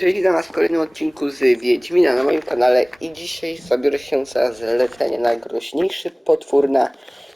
Cześć, witam was w kolejnym odcinku z Wiedźmina na moim kanale i dzisiaj zabiorę się za zlecenie na groźniejszy potwór na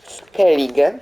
Skellige.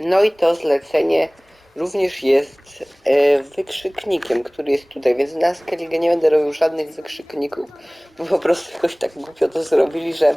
No i to zlecenie również jest e, wykrzyknikiem, który jest tutaj, więc na Skellige nie będę robił żadnych wykrzykników, bo po prostu jakoś tak głupio to zrobili, że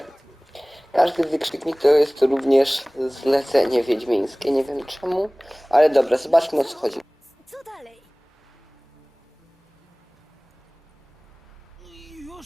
każdy wykrzyknik to jest również zlecenie wiedźmińskie, nie wiem czemu, ale dobra, zobaczmy o co chodzi.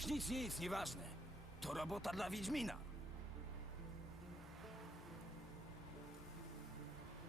Już nic, nic, nieważne. To robota dla Wiedźmina.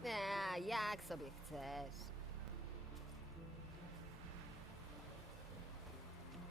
A, jak sobie chcesz.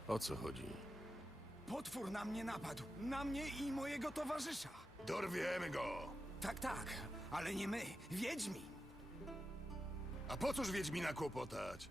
O co chodzi? Potwór na mnie napadł. Na mnie i mojego towarzysza. Dorwiemy go! Tak, tak, ale nie my. Wiedźmin. A po cóż Wiedźmina kłopotać?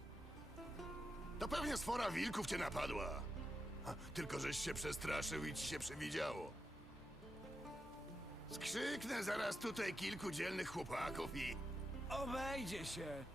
To pewnie sfora wilków cię napadła. Tylko żeś się przestraszył i ci się przewidziało. Skrzyknę zaraz tutaj kilku dzielnych chłopaków i... Obejdzie się.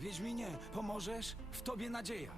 Wiedźminie, pomożesz? W tobie nadzieja.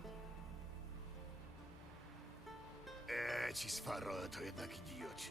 E, ci z Faroe to jednak idioci.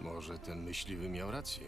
Może ten myśliwy miał rację.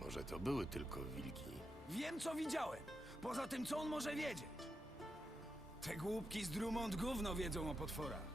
Może to były tylko wilki. Wiem, co widziałem. Poza tym, co on może wiedzieć? Te głupki z Drummond gówno wiedzą o potworach.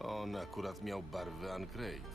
On akurat miał barwy Ancrate.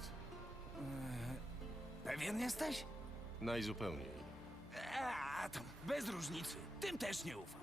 Pewien jesteś? Najzupełniej. A, tam, bez różnicy. Tym też nie ufam.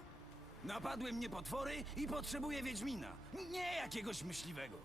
Napadły mnie potwory i potrzebuję Wiedźmina. Nie jakiegoś myśliwego.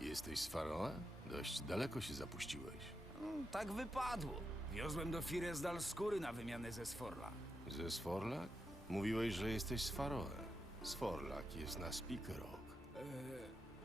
Jesteś z Faroe? Dość daleko się zapuściłeś. Tak wypadło. Wiozłem do Firesdal skóry na wymianę ze Sforla. Ze Sforlak? Mówiłeś, że jesteś z Faroe. Sforlak jest na Speaker Rock.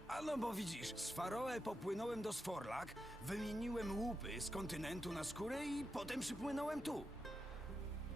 A no bo widzisz, z Faroe popłynąłem do Sforlak, wymieniłem łupy z kontynentu na skórę i potem przypłynąłem tu.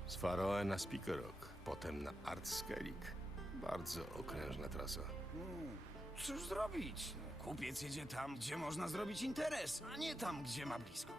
Z Faroe na Speaker Rock, potem na Artskelik. Bardzo okrężna trasa. Cóż zrobić? No, Kupiec jedzie tam, gdzie można zrobić interes, a nie tam, gdzie ma blisko.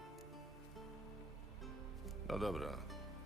No dobra,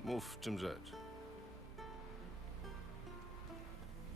mów w czym rzecz.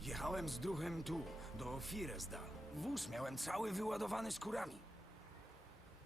Jechałem z duchem tu, do Firesdal. Wóz miałem cały wyładowany skórami.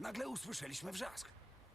Nagle usłyszeliśmy wrzask.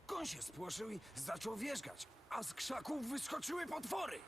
Koń się spłoszył i zaczął wierzgać, a z krzaków wyskoczyły potwory.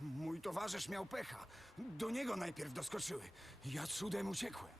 Mój towarzysz miał pecha. Do niego najpierw doskoczyły. Ja cudem uciekłem.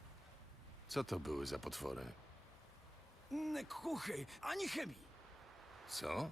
Co to były za potwory? Ne kuchy, ani chemii. Co?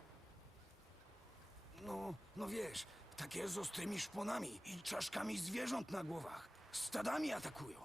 No, no wiesz, takie z ostrymi szponami i czaszkami zwierząt na głowach. Stadami atakują.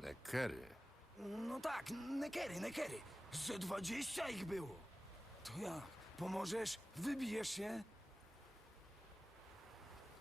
Nekery. No tak, nekery, nekery. Ze dwadzieścia ich było. To jak? Pomożesz? Wybijesz się?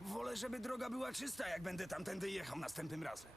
Wolę, żeby droga była czysta, jak będę tamtędy jechał następnym razem.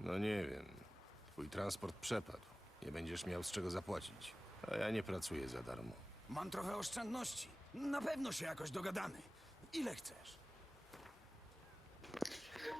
No nie wiem. Twój transport przepadł. Nie będziesz miał z czego zapłacić. A ja nie pracuję za darmo. Mam trochę oszczędności. Na pewno się jakoś dogadamy. Ile chcesz?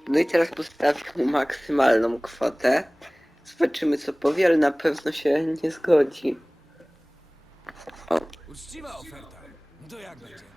No i teraz postawię mu maksymalną kwotę. Zobaczymy co powie, ale na pewno się nie zgodzi. O, Uczciwa oferta. To jak będzie?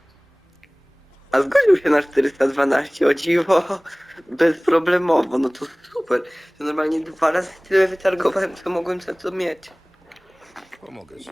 a zgodził się na 412, o dziwo, bezproblemowo, no to super. Ja normalnie dwa razy tyle wytargowałem, co mogłem za to mieć. Pomogę ci.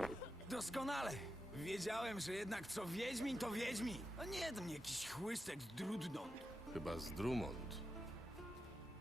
Doskonale. Wiedziałem, że jednak co Wiedźmin, to Wiedźmin. A nie ten jakiś chłystek z Drudnąd. Chyba z Drummond.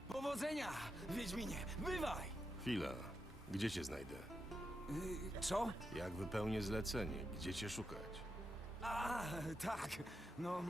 Powodzenia, Wiedźminie. Bywaj. Chwila. Gdzie cię znajdę? Yy, co? Jak wypełnię zlecenie? Gdzie cię szukać? A, tak. No,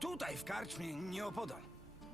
tutaj w karczmie nieopodal.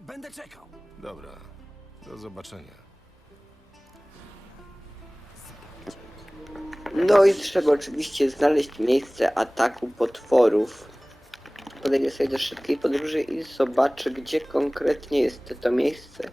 Będę czekał. Dobra. Do zobaczenia. No i trzeba oczywiście znaleźć miejsce ataku potworów. Podejdę sobie do szybkiej podróży i zobaczę, gdzie konkretnie jest to miejsce.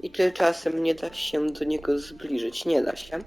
I czy czasem nie da się do niego zbliżyć. Nie da się.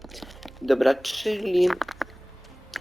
Dobra, czyli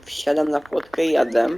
wsiadam na płotkę i jadę.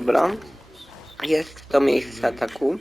Dobra. Jest to miejsce ataku.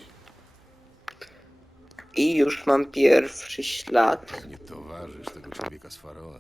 I już mam pierwszy ślad. Nie towarzysz tego człowieka z Faroe.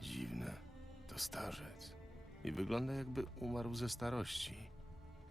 Dziwne. To starzec. I wygląda jakby umarł ze starości,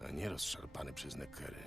a nie rozszarpany przez nekery.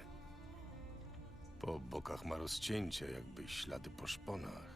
Po bokach ma rozcięcia, jakby ślady po szponach,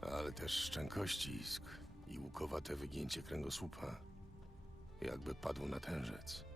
ale też szczękościsk i łukowate wygięcie kręgosłupa. Jakby padł na tężec.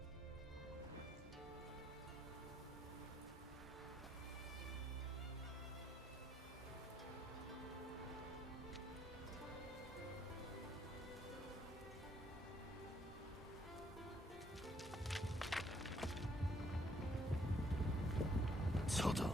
Co to?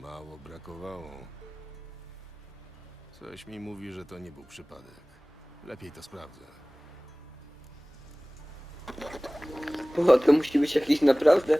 Mało brakowało. Coś mi mówi, że to nie był przypadek. Lepiej to sprawdzę. O, to musi być jakiś naprawdę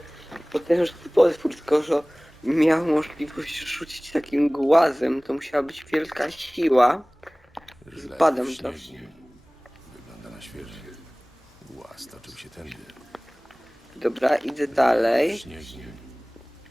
potężny potwór, skoro miał możliwość rzucić takim głazem, to musiała być wielka siła. Zbadam to. śniegu. Wygląda na. Głaz toczył się tędy. Dobra, idę dalej. W śniegu.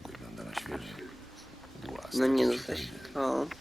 Wygląda na świeży. Głaz No nie no, toczył się coś tędy.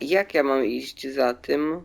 Jak ja mam iść za tym?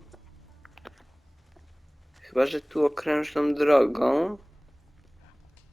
Chyba, że tu okrężną drogą.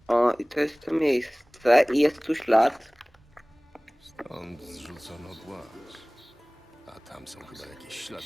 O, i to jest to miejsce. I jest tu ślad. Stąd zrzucono głaz. Tam są chyba jakieś ślady.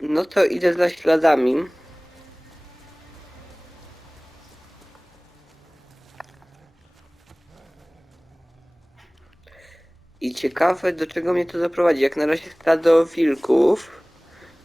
No to idę za śladami. I ciekawe do czego mnie to zaprowadzi. Jak na razie stado wilków,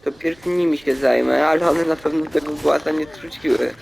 to pierw nimi się zajmę, ale one na pewno tego głaza nie zrzuciły.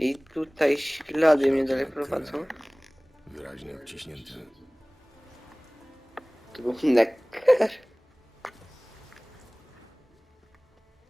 I tutaj ślady mnie dalej prowadzą. Wyraźnie odciśnięte. To był Necker.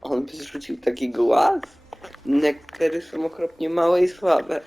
On by zrzucił taki głaz? Neckery są okropnie małe i słabe.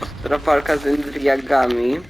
Ostra walka z Endriagami.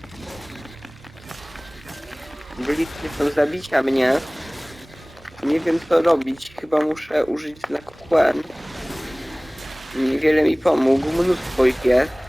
Blitzy chcą zabicia mnie. Nie wiem co robić. Chyba muszę użyć znaku Quen. Niewiele mi pomógł. Mnóstwo ich jest.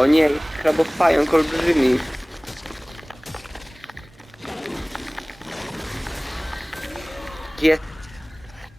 O nie, krabopająk olbrzymi. Jest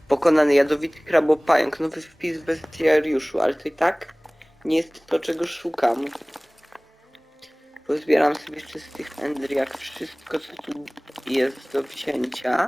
Pokonany jadowity krabopająk, nowy wpis w bestiariuszu, ale to i tak nie jest to, czego szukam. Pozbieram sobie jeszcze z tych Endriak wszystko, co tu jest do wzięcia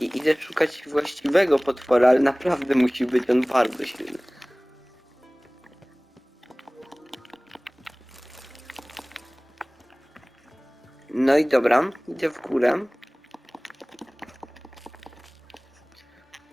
i idę szukać właściwego potwora, ale naprawdę musi być on bardzo silny. No i dobra, idę w górę.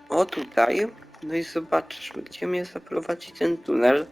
O tutaj. No i zobaczmy, gdzie mnie zaprowadzi ten tunel.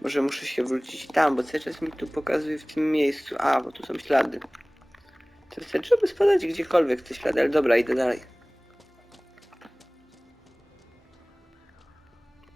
Może muszę się wrócić tam, bo cały czas mi tu pokazuje w tym miejscu. A, bo tu są ślady. To wystarczy, żeby spadać gdziekolwiek te ślady, ale dobra, idę dalej.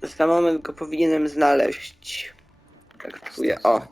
Za moment go powinienem znaleźć. Tak czuję. O.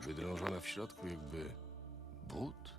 Wydrążona w środku jakby but,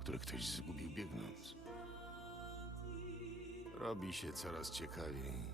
który ktoś zgubił biegnąc. Robi się coraz ciekawiej.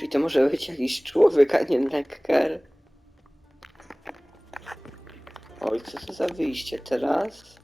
czyli to może być jakiś człowiek, a nie nekker. Oj, co to za wyjście teraz?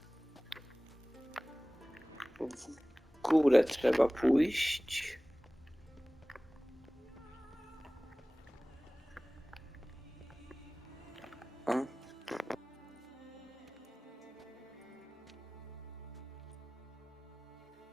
Górę trzeba pójść.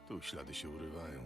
Tu ślady się urywają.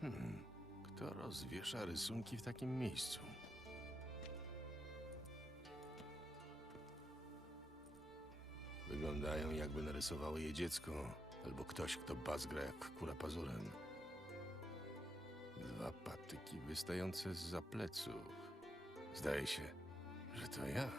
Hmm, kto rozwiesza rysunki w takim miejscu? Narysowało je dziecko, albo ktoś, kto bazgra jak kura pazurem. Dwa patyki wystające z pleców. Zdaje się, że to ja.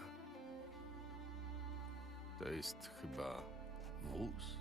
To jest chyba wóz,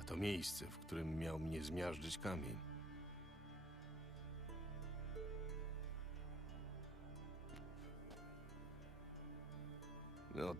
a to miejsce, w którym miał mnie zmiażdżyć kamień.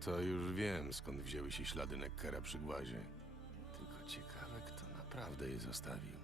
To już wiem, skąd wzięły się ślady Neckera przy głazie. Tylko ciekawe, kto naprawdę je zostawił.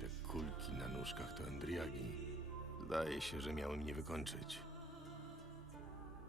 Te kulki na nóżkach to Endriagi. Zdaje się, że miały mnie wykończyć.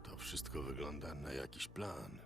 To wszystko wygląda na jakiś plan.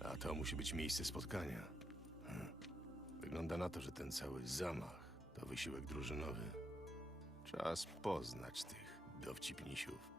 A to musi być miejsce spotkania. Hm. Wygląda na to, że ten cały zamach to wysiłek drużynowy. Czas poznać tych dowcipnisiów.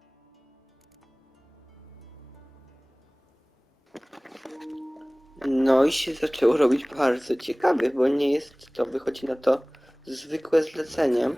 No i się zaczęło robić bardzo ciekawie, bo nie jest to, wychodzi na to zwykłe zlecenie.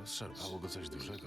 Rozszarpało go coś dużego,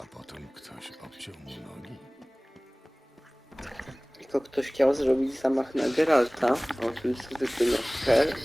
a potem ktoś obciął mu nogi. Tylko ktoś chciał zrobić zamach na Geralta. O, tu jest zwykły Necker.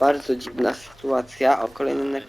Bardzo dziwna sytuacja. O, kolejne.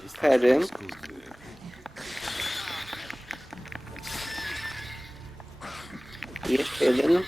I jeszcze jeden.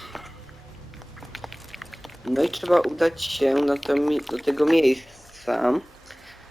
No i trzeba udać się na to, do tego miejsca.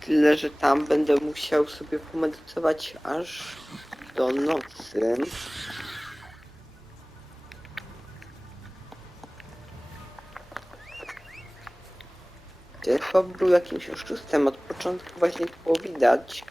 Tyle, że tam będę musiał sobie pomedytować aż do nocy. Chyba był jakimś oszustem. Od początku właśnie było widać.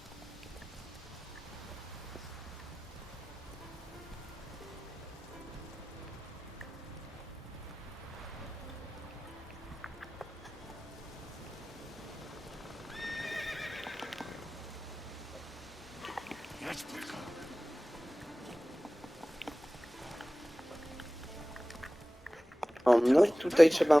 No i tutaj trzeba,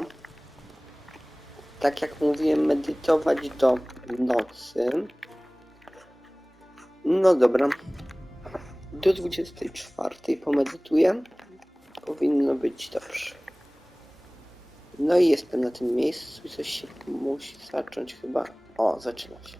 tak jak mówiłem, medytować do nocy. No dobra. Do 24 pomedytuję. Powinno być dobrze. No i jestem na tym miejscu i coś się musi zacząć chyba. O, zaczyna się.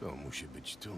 To musi być tu.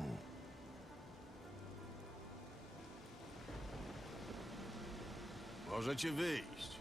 Możecie wyjść.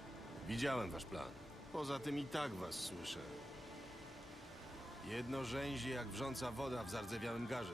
Widziałem wasz plan. Poza tym i tak was słyszę. Jedno rzęzi jak wrząca woda w zardzewiałym garze.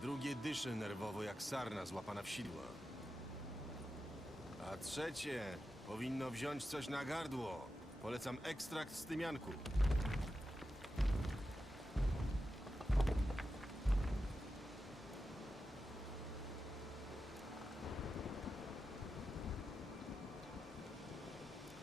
Drugie dyszy nerwowo jak sarna złapana w sidła. A trzecie powinno wziąć coś na gardło. Polecam ekstrakt z tymianku.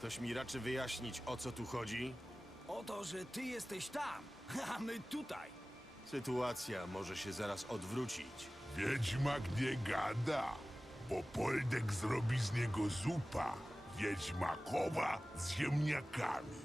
Ktoś mi raczy wyjaśnić, o co tu chodzi? O to, że ty jesteś tam, a my tutaj. Sytuacja może się zaraz odwrócić. Wiedźmak nie gada, bo Poldek zrobi z niego zupa wiedźmakowa z ziemniakami.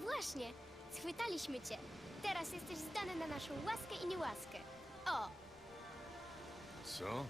Właśnie, schwytaliśmy cię. Teraz jesteś zdany na naszą łaskę i niełaskę. O, Co?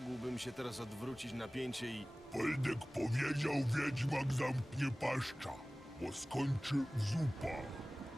Mógłbym się teraz odwrócić napięcie i... Poldek powiedział, wiedźmak zamknie paszcza, bo skończy zupa.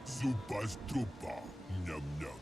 Zupa z trupa. Niam, niam.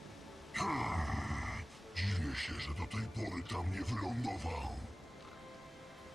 Dziwię się, że do tej pory tam nie wylądował.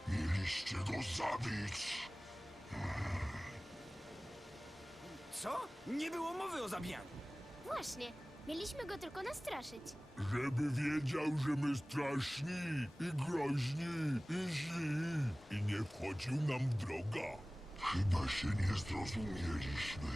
Mieliście go zabić. Co? Nie było mowy o zabijaniu. właśnie, Mieliśmy go tylko nastraszyć. Żeby wiedział, że my straszni i groźni i źli wchodził nam droga. Chyba się nie zrozumieliśmy.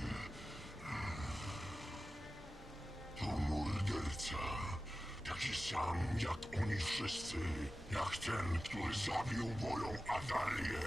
To morderca. Taki sam jak oni wszyscy. Jak ten, który zabił moją Adalię.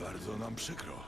Bardzo nam przykro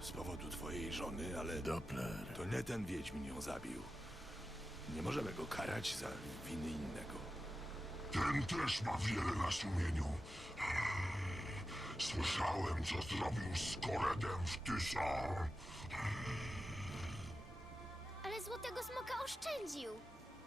z powodu twojej żony, ale Doppler. to nie ten Wiedźmin ją zabił. Nie możemy go karać za winy innego. Ten też ma wiele na sumieniu. Słyszałem, co zrobił z Koredem w Tysa. Ale złotego smoka oszczędził.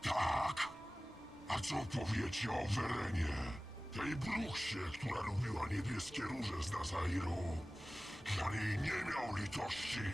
Tak. A co powiecie o Werenie? Tej bruchsie, która lubiła niebieskie róże z Nazairu. Dla niej nie miał litości.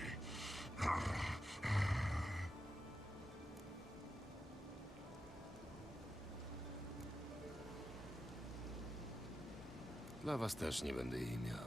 Dla was też nie będę jej miał.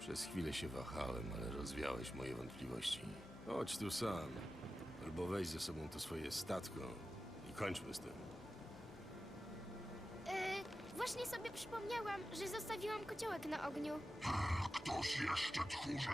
Przez chwilę się wahałem, ale rozwiałeś moje wątpliwości. Chodź tu sam. Albo weź ze sobą to swoje statko i kończmy z tym. Yy, właśnie sobie przypomniałam, że zostawiłam kociołek na ogniu. Ktoś jeszcze tchórzy?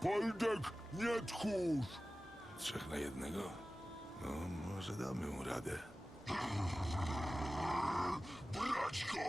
Poldek, nie tchórz! Trzech na jednego? No, może damy mu radę. Brać go!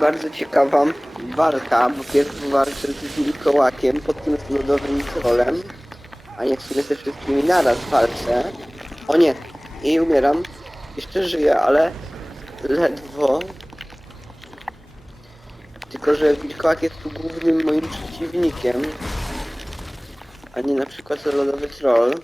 Bardzo ciekawa walka, bo pierwszy walczę z Wilkołakiem, potem z lodowym trolem, a nie w sumie ze wszystkimi naraz walczę. O nie, i umieram. Jeszcze żyję, ale ledwo. Tylko, że Wilkołak jest tu głównym moim przeciwnikiem, a nie na przykład lodowy troll.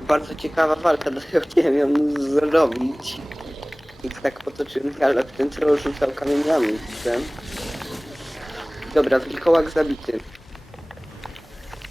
Bardzo ciekawa walka, dlatego nie wiem zrobić. I tak potoczyłem dialog, ten troll rzucał kamieniami, widzę. Dobra, wilkołak zabity.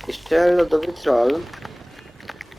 Jeszcze lodowy troll.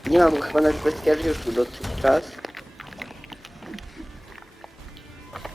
Nie mam go chyba na bestiariuszu dotychczas.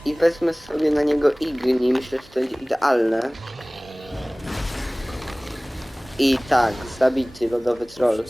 I wezmę sobie na niego igni, myślę, że to będzie idealne. I tak, zabity lodowy troll.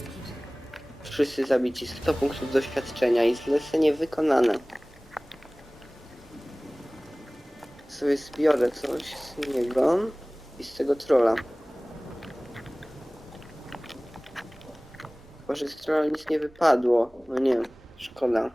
Wszyscy zabici, 100 punktów doświadczenia i zlecenie wykonane. Sobie zbiorę coś z niego i z tego trolla. Chyba, że z trolla nic nie wypadło. No nie, szkoda.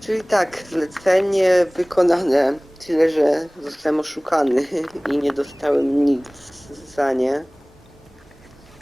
Czyli tak, zlecenie wykonane. Tyle, że zostałem oszukany i nie dostałem nic za nie.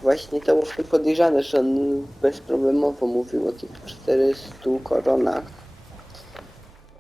Właśnie to było w tym podejrzane, że on bezproblemowo mówił o tych 400 koronach.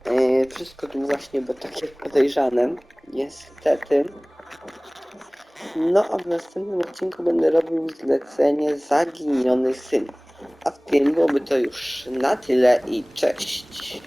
E, wszystko tu właśnie, bo takie podejrzane. Niestety. No a w następnym odcinku będę robił zlecenie Zaginiony Syn. A w tym byłoby to już na tyle i cześć.